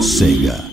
Sega.